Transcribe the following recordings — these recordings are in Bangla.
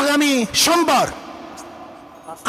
আগামী সোমবার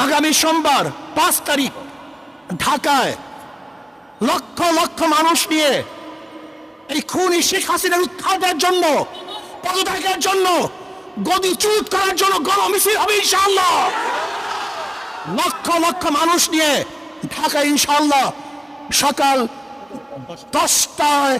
আগামী সোমবার পাঁচ তারিখ ঢাকায় লক্ষ লক্ষ মানুষ নিয়ে এই খুনি শেখ হাসিনার উৎখাতের জন্য, পদত্যাগের জন্য, গদি চুট করার জন্য গণমিছিল হবে ইনশাআল্লাহ। লক্ষ লক্ষ মানুষ নিয়ে ঢাকা ইনশাআল্লাহ সকাল দশটায়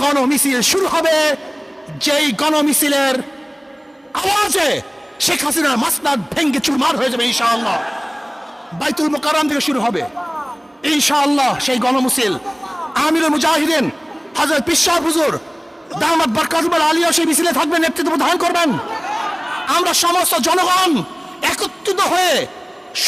গণমিছিল শুরু হবে। যেই গণমিছিলের আওয়াজে শেখ হাসিনার মাসনাদ ভেঙ্গে চুরমার হয়ে যাবে, ইনশাআল্লাহ। বাইতুল মোকারাম থেকে শুরু হবে। ইনশাআল্লাহ, সেই গণমুসিল। আমিরুল মুজাহিদিন, হাজরত পিসাব হুজুর, দামাত বরকাতুল আলিয়া সেই মিছিলে থাকবেন, নেতৃত্ব প্রদান করবেন। আমরা সমস্ত জনগণ একত্রিত হয়ে,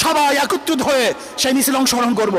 সবাই একত্রিত হয়ে সেই মিছিলে অংশগ্রহণ করব।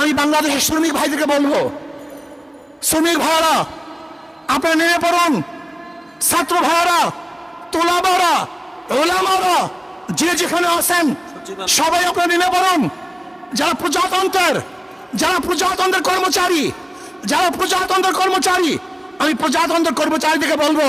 আমি বাংলাদেশের শ্রমিক ভাইদেরকে বলব, শ্রমিক ভাইয়ারা, আপনারা নেমে পড়ুন। ছাত্র ভাইয়ারা, তোলা ভাইয়ারা ওলামারা, যে যেখানে আছেন, সবাই আপনারা নেমে পড়ুন যারা প্রজাতন্ত্রের যারা প্রজাতন্ত্রের কর্মচারী, যারা প্রজাতন্ত্রের কর্মচারী, আমি প্রজাতন্ত্রের কর্মচারীদেরকে বলব,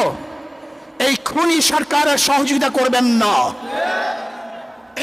এই খুনি সরকারের সহযোগিতা করবেন না।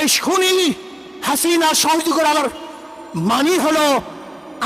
এই খুনি হাসিনা সহযোগিতা করার মানি হলো,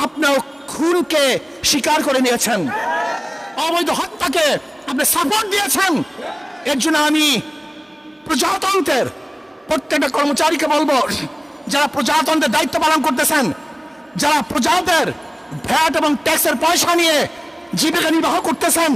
আপনার খুনকে স্বীকার করে নিয়েছেন। অবৈধ হত্যাকে আপনি সাপোর্ট দিয়েছেন। এর জন্য আমি প্রজাতন্ত্রের প্রত্যেকটা কর্মচারীকে বলব, যারা প্রজাতন্ত্রের দায়িত্ব পালন করতেছেন, যারা প্রজাদের ভ্যাট এবং ট্যাক্সের পয়সা নিয়ে জীবিকা নির্বাহ করতেছেন,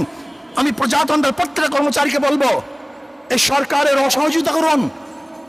আমি প্রজাতন্ত্রের প্রত্যেকটা কর্মচারীকে বলব, এই সরকারের অসহযোগিতা করুন,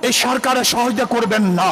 এই সরকারের সহযোগিতা করবেন না।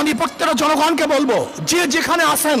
আমি প্রত্যেকটা জনগণকে বলব, যে যেখানে আছেন,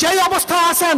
যেই অবস্থায় আছেন,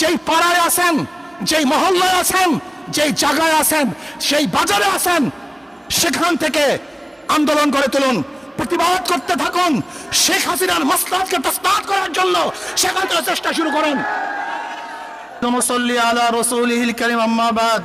যেই পাড়ায় আছেন, যেই মহল্লায় আছেন, যেই জায়গায় আছেন, সেই বাজারে আছেন সেখান থেকে আন্দোলন করে তুলুন প্রতিবাদ করতে থাকুন শেখ হাসিনার মাসলাদকে তসনাদ করার জন্য সেখান থেকে চেষ্টা শুরু করেন صلي على رسوله الكريم أما بعد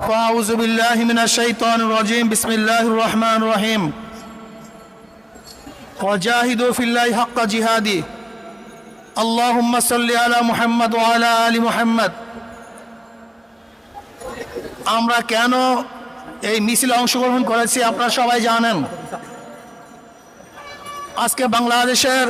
فأعوذ بالله من الشيطان الرجيم بسم الله الرحمن الرحيم وجاهدوا في الله حق جهاده اللهم صل على محمد وعلى آل محمد আমরা কেন এই মিছিলে অংশগ্রহণ করেছি, আপনারা সবাই জানেন। আজকে বাংলাদেশের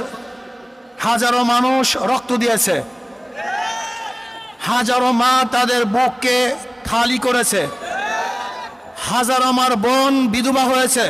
হাজারো মানুষ রক্ত দিয়েছে। হাজারো মা তাদের বুককে খালি করেছে। হাজারো মার বোন বিধবা হয়েছে।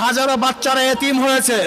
হাজারো বাচ্চারা এতিম হয়েছে।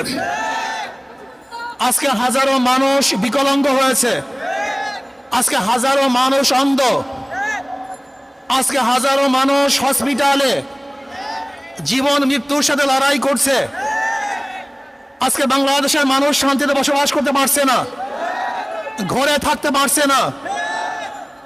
আজকে হাজারো মানুষ বিকলাঙ্গ হয়েছে। আজকে হাজারো মানুষ অন্ধ। আজকে হাজারো মানুষ হসপিটালে জীবন, মৃত্যুর সাথে লড়াই করছে। আজকে বাংলাদেশের মানুষ শান্তিতে বসবাস করতে পারছে না। ঘরে থাকতে পারছে না।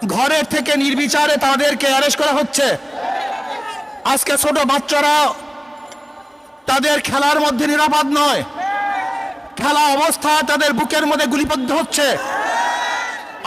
ঘরের থেকে নির্বিচারে তাদেরকে অ্যারেস্ট করা হচ্ছে। আজকে ছোট বাচ্চারা তাদের খেলার মধ্যে নিরাপদ নয়। খেলা অবস্থায় তাদের বুকের মধ্যে গুলিবদ্ধ হচ্ছে।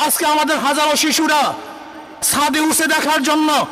আজকে আমাদের হাজারো শিশুরা ছাদে উঠে দেখার জন্য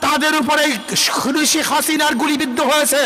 তাদের উপরে শেখ হাসিনার গুলিবিদ্ধ হয়েছে।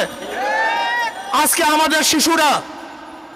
আজকে আমাদের শিশুরা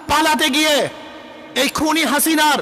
পালাতে গিয়ে এই খুনি হাসিনার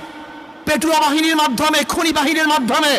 পেটুয়া বাহিনীর মাধ্যমে, খুনি বাহিনীর মাধ্যমে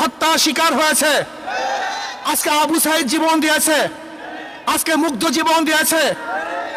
হত্যা শিকার হয়েছে। আজকে আবু সাহেব জীবন দিয়েছে। আজকে মুগ্ধ জীবন দিয়েছে।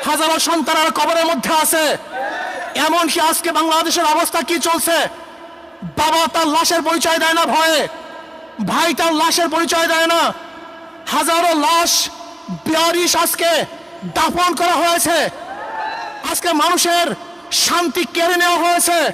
হাজারো সন্তানের কবরের মধ্যে আছে। এমনকি আজকে বাংলাদেশের অবস্থা কি চলছে? বাবা তার লাশের পরিচয় দেয় না ভয়ে। ভাই তার লাশের পরিচয় দেয় না। হাজারো লাশ বিয়ারিশ আজকে দাফন করা হয়েছে। আজকে মানুষের শান্তি কেড়ে নেওয়া হয়েছে।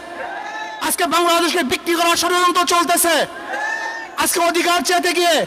আজকে বাংলাদেশকে বিক্রি করার ষড়যন্ত্র চলতেছে। আজকে অধিকার চেতে গিয়ে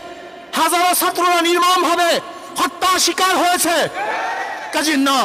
হাজারো ছাত্ররা নির্মম ভাবে হত্যা শিকার হয়েছে। কাজে, না,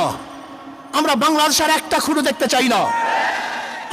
আমরা বাংলাদেশের একটা খুঁড়ো দেখতে চাই না।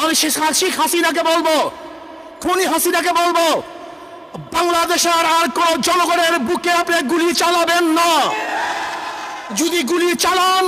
আমি শেখ হাসিনাকে বলব খুনি হাসিনাকে বলব, বাংলাদেশের আর কোন জনগণের বুকে আপনি গুলি চালাবেন না। যদি গুলি চালান,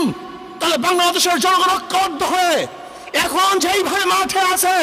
তাহলে বাংলাদেশের জনগণ ঐক্যবদ্ধ হয়ে এখন যেইভাবে মাঠে আছে,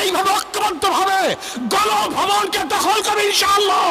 এইভাবে ঐক্যবদ্ধ ভাবে গণভবনকে দখল করবে ইনশাআল্লাহ।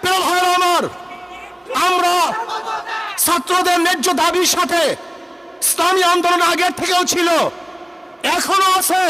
প্রিয় আমার, আমরা ছাত্রদের ন্যায্য দাবির সাথে ইসলামী আন্দোলন আগের থেকেও ছিল, এখনও আছে।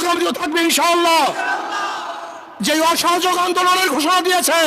আগামীও থাকবে ইনশাআল্লাহ। যে অসহযোগ আন্দোলনের ঘোষণা দিয়েছে।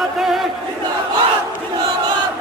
বাংলাদেশ।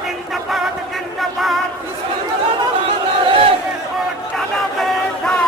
জিন্দাবাদ জিন্দাবাদ। চালা মেধা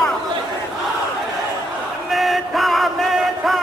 মেধা মেধা।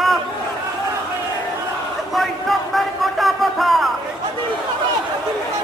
বৈষম্যের গোটা কথা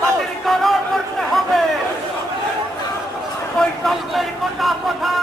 বাতিল করতে হবে বৈষম্যের গোটা কথা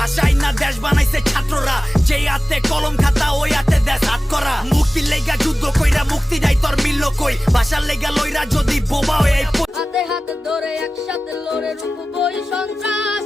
ভাষায় না দেশ বানাইছে ছাত্ররা। যে হাতে কলম খাতা, ওই হাতে দেশ হাত করা। মুক্তির লেগা যুদ্ধ কইরা মুক্তি দেয়, তোর মিলল কই? ভাষার লেগা লইরা যদি বোবা হয়ে হাতে হাতে ধরে একসাথে লড়ে সন্ত্রাস।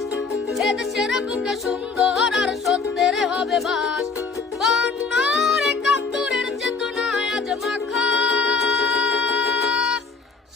এদেশের বুকে সুন্দর আর সত্যের হবে বাস।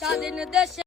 স্বাধীন দেশে